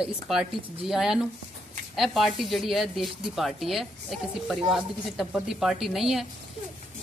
ਤਾਂ ਇਸ ਪਾਰਟੀ 'ਚ ਜੀ ਆਇਆਂ ਨੂੰ। ਇਹ ਪਾਰਟੀ ਜਿਹੜੀ ਹੈ ਦੇਸ਼ ਦੀ ਪਾਰਟੀ ਹੈ। ਇਹ ਕਿਸੇ ਪਰਿਵਾਰ ਦੀ, ਕਿਸੇ ਟੱਬਰ ਦੀ ਪਾਰਟੀ ਨਹੀਂ ਹੈ।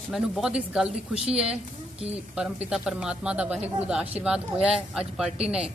ਮੈਨੂੰ ਬਹੁਤ ਇਸ ਗੱਲ ਦੀ ਖੁਸ਼ੀ ਹੈ ਕਿ ਪਰਮਪਿਤਾ ਪਰਮਾਤਮਾ ਦਾ ਵਾਹਿਗੁਰੂ ਦਾ ਆਸ਼ੀਰਵਾਦ ਹੋਇਆ ਹੈ। ਅੱਜ ਪਾਰਟੀ ਨੇ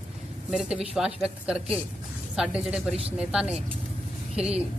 ਮੇਰੇ ਤੇ ਵਿਸ਼ਵਾਸ ਵਿਅਕਤ ਕਰਕੇ ਸਾਡੇ ਜਿਹੜੇ ਵਰਿਸ਼ਠ ਨੇਤਾ ਨੇ, ਸ਼੍ਰੀ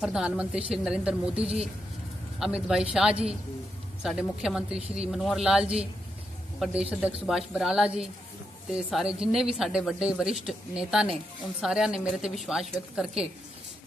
ਪ੍ਰਧਾਨ ਮੰਤਰੀ ਸ਼੍ਰੀ ਨਰਿੰਦਰ ਮੋਦੀ ਜੀ, ਅਮਿਤ ਭਾਈ ਸ਼ਾਹ ਜੀ, ਸਾਡੇ ਮੁੱਖ ਮੰਤਰੀ ਸ਼੍ਰੀ ਮਨੋਹਰ ਲਾਲ ਜੀ, ਪ੍ਰਦੇਸ਼ ਅਧਿਕਸ਼ ਸੁਭਾਸ਼ ਬਰਾਲਾ ਜੀ ਤੇ ਸਾਰੇ ਜਿੰਨੇ ਵੀ ਸਾਡੇ ਵੱਡੇ ਵਰਿਸ਼ਟ ਨੇਤਾ ਨੇ, ਉਨ ਸਾਰਿਆਂ ਨੇ ਮੇਰੇ ਤੇ ਵਿਸ਼ਵਾਸ ਵਿਅਕਤ ਕਰਕੇ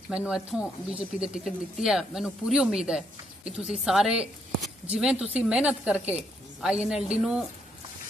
ਮੈਨੂੰ ਇੱਥੋਂ ਬੀਜੇਪੀ ਦੇ ਟਿਕਟ ਦਿੱਤੀ ਹੈ। ਮੈਨੂੰ ਪੂਰੀ ਉਮੀਦ ਹੈ ਕਿ ਤੁਸੀਂ ਸਾਰੇ ਜਿਵੇਂ ਤੁਸੀਂ ਮਿਹਨਤ ਕਰਕੇ ਆਈਐਨਐਲਡੀ ਨੂੰ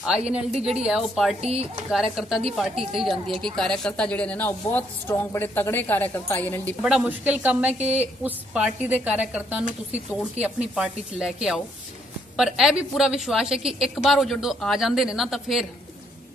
ਆਈਐਨਐਲਡੀ ਜਿਹੜੀ ਹੈ ਉਹ ਪਾਰਟੀ, ਕਾਰਜਕਰਤਾ ਦੀ ਪਾਰਟੀ ਕਹੀ ਜਾਂਦੀ ਹੈ ਕਿ ਕਾਰਜਕਰਤਾ ਜਿਹੜੇ ਨੇ ਨਾ, ਉਹ ਬਹੁਤ ਸਟਰੋਂਗ ਬੜੇ ਤਗੜੇ ਕਾਰਜਕਰਤਾ ਆਈਐਨਐਲਡੀ ਬੜਾ ਮੁਸ਼ਕਿਲ ਕੰਮ ਹੈ ਕਿ ਉਸ ਪਾਰਟੀ ਦੇ ਕਾਰਜਕਰਤਾ ਨੂੰ ਤੁਸੀਂ ਤੋੜ ਕੇ ਆਪਣੀ ਪਾਰਟੀ 'ਚ ਲੈ ਕੇ ਆਓ। ਪਰ ਇਹ ਵੀ ਪੂਰਾ ਵਿਸ਼ਵਾਸ ਹੈ ਕਿ ਇੱਕ ਵਾਰ ਉਹ ਜਦੋਂ ਆ ਜਾਂਦੇ ਨੇ ਨਾ, ਤਾਂ ਫਿਰ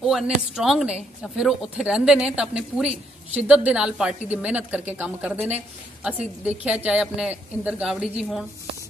ਉਹ ਇੰਨੇ ਸਟਰੋਂਗ ਨੇ, ਜਾਂ ਫਿਰ ਉਹ ਉੱਥੇ ਰਹਿੰਦੇ ਨੇ, ਤਾਂ ਆਪਣੀ ਪੂਰੀ ਸ਼ਿੱਦਤ ਦੇ ਨਾਲ ਪਾਰਟੀ ਦੀ ਮਿਹਨਤ ਕਰਕੇ ਕੰਮ ਕਰਦੇ ਨੇ। ਅਸੀਂ ਦੇਖਿਆ ਚਾਹੇ ਆਪਣੇ ਇੰਦਰ ਗਾਵੜੀ ਜੀ ਹੋਣ,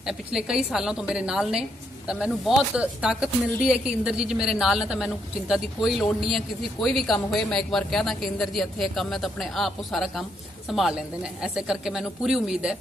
ਇਹ ਪਿਛਲੇ ਕਈ ਸਾਲਾਂ ਤੋਂ ਮੇਰੇ ਨਾਲ ਨੇ, ਤਾਂ ਮੈਨੂੰ ਬਹੁਤ ਤਾਕਤ ਮਿਲਦੀ ਹੈ ਕਿ ਇੰਦਰ ਜੀ ਜੇ ਮੇਰੇ ਨਾਲ ਨੇ, ਤਾਂ ਮੈਨੂੰ ਚਿੰਤਾ ਦੀ ਕੋਈ ਲੋੜ ਨਹੀਂ ਹੈ। ਕਿਸੇ ਕੋਈ ਵੀ ਕੰਮ ਹੋਏ, ਮੈਂ ਇੱਕ ਵਾਰ ਕਹਿ ਦਾਂ ਕਿ ਇੰਦਰ ਜੀ ਇੱਥੇ ਕੰਮ ਹੈ, ਤਾਂ ਆਪਣੇ ਆਪ ਉਹ ਸਾਰਾ ਕੰਮ ਸੰਭਾਲ ਲੈਂਦੇ ਨੇ। ਐਸੇ ਕਰਕੇ ਮੈਨੂੰ ਪੂਰੀ ਉਮੀਦ ਹੈ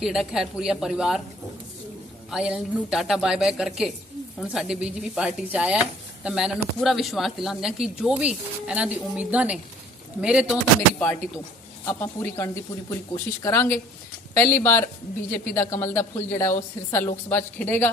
ਕਿ ਜਿਹੜਾ ਖੈਰਪੁਰੀਆ ਪਰਿਵਾਰ ਆਇਰਲੈਂਡ ਨੂੰ ਟਾਟਾ ਬਾਏ ਬਾਏ ਕਰਕੇ ਹੁਣ ਸਾਡੀ ਬੀਜੇਪੀ ਪਾਰਟੀ ਚ ਆਇਆ ਹੈ। ਤਾਂ ਮੈਂ ਇਹਨਾਂ ਨੂੰ ਪੂਰਾ ਵਿਸ਼ਵਾਸ ਦਿਲਾਉਂਦੀ ਹਾਂ ਕਿ ਜੋ ਵੀ ਇਹਨਾਂ ਦੀ ਉਮੀਦਾਂ ਨੇ ਮੇਰੇ ਤੋਂ ਤਾਂ ਮੇਰੀ ਪਾਰਟੀ ਤੋਂ ਆਪਾਂ ਪੂਰੀ ਕਰਨ ਦੀ ਪੂਰੀ ਪੂਰੀ ਕੋਸ਼ਿਸ਼ ਕਰਾਂਗੇ। ਪਹਿਲੀ ਵਾਰ ਬੀਜੇਪੀ ਦਾ ਕਮਲ ਦਾ ਫੁੱਲ ਜਿਹੜਾ ਉਹ ਸਿਰਸਾ ਲੋਕ ਸਭਾ ਚ ਖਿੜੇਗਾ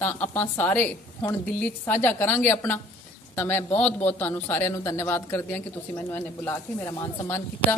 ਤਾਂ ਆਪਾਂ ਸਾਰੇ ਹੁਣ ਦਿੱਲੀ ਚ ਸਾਂਝਾ ਕਰਾਂਗੇ ਆਪਣਾ। ਤਾਂ ਮੈਂ ਬਹੁਤ ਬਹੁਤ ਤੁਹਾਨੂੰ ਸਾਰਿਆਂ ਨੂੰ ਧੰਨਵਾਦ ਕਰਦੀ ਹਾਂ ਕਿ ਤੁਸੀਂ ਮੈਨੂੰ ਇਹਨੇ ਬੁਲਾ ਕੇ ਮੇਰਾ ਮਾਨ ਸਨਮਾਨ ਕੀਤਾ।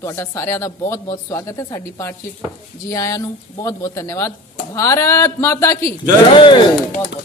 ਤੁਹਾਡਾ ਸਾਰਿਆਂ ਦਾ ਬਹੁਤ ਬਹੁਤ ਸਵਾਗਤ ਹੈ ਸਾਡੀ ਪਾਰਟੀ 'ਚ। ਜੀ ਆਇਆਂ ਨੂੰ ਬਹੁਤ ਬਹੁਤ ਧੰਨਵਾਦ। ਭਾਰਤ ਮਾਤਾ ਕੀ ਜੈ ਬਹੁਤ ਬਹੁਤ ਧੰਨਵਾਦ